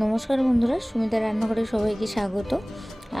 নমস্কার বন্ধুরা সুমিতা রান্নাঘরে সবাইকে স্বাগত।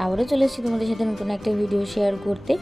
আবারও চলে এসেছি তোমাদের সাথে নতুন একটা ভিডিও শেয়ার করতে।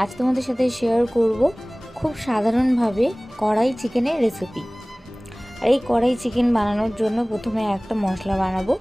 আজ তোমাদের সাথে শেয়ার করব খুব সাধারণভাবে কড়াই চিকেনের রেসিপি আর এই কড়াই চিকেন বানানোর জন্য প্রথমে একটা মশলা বানাবো।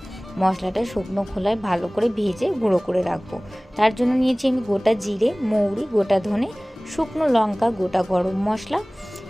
মশলাটা শুকনো খোলায় ভালো করে ভেজে গুঁড়ো করে রাখব। তার জন্য নিয়েছি আমি গোটা জিরে, মৌরি, গোটা ধনে, শুকনো লঙ্কা, গোটা গরম মশলা।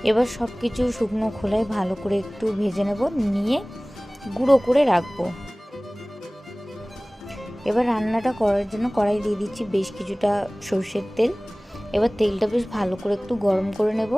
এবার সব কিছু শুকনো খোলায় ভালো করে একটু ভেজে নেব, নিয়ে গুঁড়ো করে রাখব। এবার রান্নাটা করার জন্য কড়াই দিয়ে দিচ্ছি বেশ কিছুটা সর্ষের তেল। এবার তেলটা বেশ ভালো করে একটু গরম করে নেব।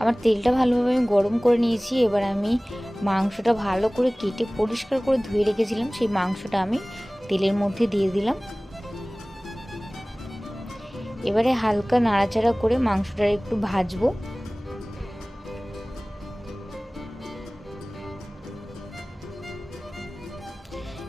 আমার তেলটা ভালোভাবে আমি গরম করে নিয়েছি, এবার আমি মাংসটা ভালো করে কেটে পরিষ্কার করে ধুয়ে রেখেছিলাম, সেই মাংসটা আমি তেলের মধ্যে দিয়ে দিলাম। এবারে হালকা নাড়াচাড়া করে মাংসটা একটু ভাজবো।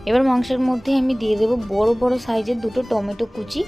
এবার মাংসের মধ্যে আমি দিয়ে দেবো বড় বড় সাইজের দুটো টমেটো কুচি।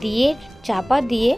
দিয়ে চাপা দিয়ে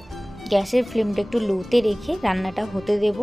গ্যাসের ফ্লেমটা একটু লোতে রেখে রান্নাটা হতে দেব।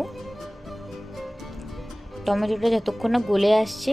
টমেটোটা যতক্ষণ না গলে আসছে।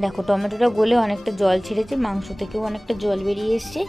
দেখো টমেটোটা গলে অনেকটা জল ছেড়েছে, মাংস থেকেও অনেকটা জল বেরিয়ে এসছে।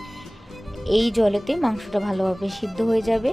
এই জলেতে মাংসটা ভালোভাবে সিদ্ধ হয়ে যাবে।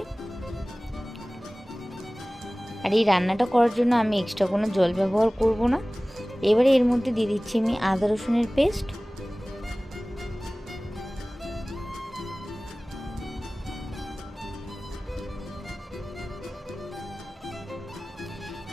আর এই রান্নাটা করার জন্য আমি এক্সট্রা কোনো জল ব্যবহার করব না। এবারে এর মধ্যে দিয়ে দিচ্ছি আমি আদা রসুনের পেস্ট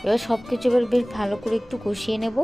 এবার সব কিছু এবার বেশ ভালো করে একটু কষিয়ে নেব।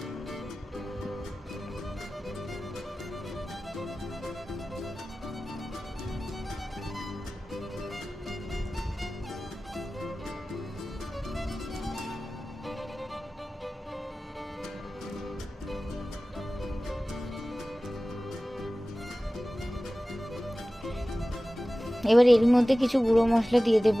এবার এর মধ্যে কিছু গুঁড়ো মশলা দিয়ে দেব।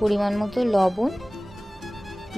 পরিমাণ মতো লবণ,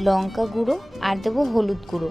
লঙ্কা গুঁড়ো, আর দেবো হলুদ গুঁড়ো।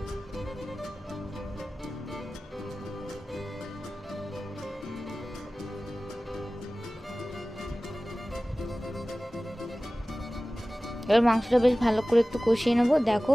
এবার মাংসটা বেশ ভালো করে একটু কষিয়ে নেব। দেখো,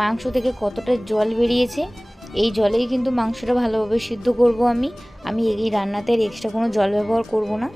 মাংস থেকে কতটা জল বেরিয়েছে। এই জলেই কিন্তু মাংসটা ভালোভাবে সিদ্ধ করব আমি। আমি এই রান্নাতে এক্সট্রা কোনো জল ব্যবহার করব না।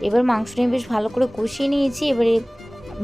এবার মাংসটা বেশ ভালো করে কষিয়ে নিয়েছি। এবারে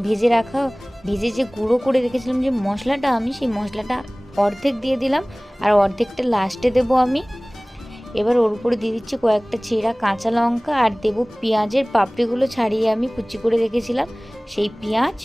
ভেজে রাখা, ভেজে যে গুঁড়ো করে রেখেছিলাম যে মশলাটা, আমি সেই মশলাটা অর্ধেক দিয়ে দিলাম আর অর্ধেকটা লাস্টে দেব আমি। এবার ওর উপরে দিয়ে দিচ্ছি কয়েকটা ছেঁড়া কাঁচা লঙ্কা আর দেবো পেঁয়াজের পাপড়িগুলো ছাড়িয়ে আমি কুচি করে রেখেছিলাম। সেই পেঁয়াজ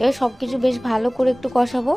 এবার সব কিছু বেশ ভালো করে একটু কষাবো।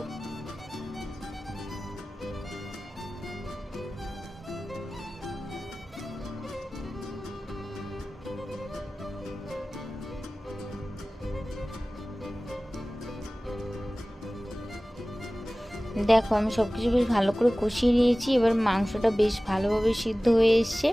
দেখো, আমি সব কিছু বেশ ভালো করে কষিয়ে নিয়েছি। এবার মাংসটা বেশ ভালোভাবে সিদ্ধ হয়ে এসছে।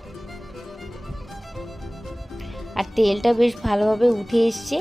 আর তেলটা বেশ ভালোভাবে উঠে এসছে।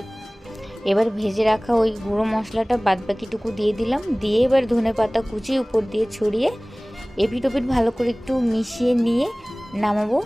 এবার ভেজে রাখা ওই গুঁড়ো মশলাটা বাদবাকিটুকু দিয়ে দিলাম। দিয়ে এবার ধনে পাতা কুচি উপর দিয়ে ছড়িয়ে এপিট ওপিট ভালো করে একটু মিশিয়ে নিয়ে নামাবো।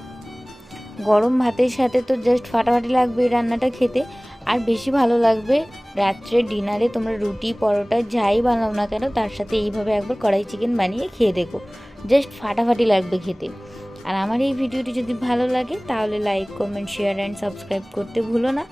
গরম ভাতের সাথে তো জাস্ট ফাটাফাটি লাগবে এই রান্নাটা খেতে। আর বেশি ভালো লাগবে রাত্রে ডিনারে তোমরা রুটি, পরোটা যাই বানাও না কেন, তার সাথে এইভাবে একবার কড়াই চিকেন বানিয়ে খেয়ে দেখো। জাস্ট ফাটাফাটি লাগবে খেতে। আর আমার এই ভিডিওটি যদি ভালো লাগে, তাহলে like comment share and subscribe করতে ভুলো না।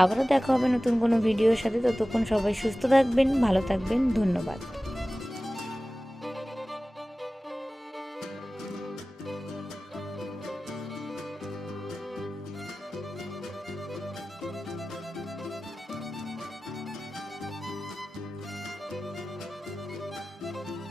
আবারও দেখা হবে নতুন কোনো ভিডিওর সাথে। ততক্ষণ সবাই সুস্থ থাকবেন, ভালো থাকবেন। ধন্যবাদ।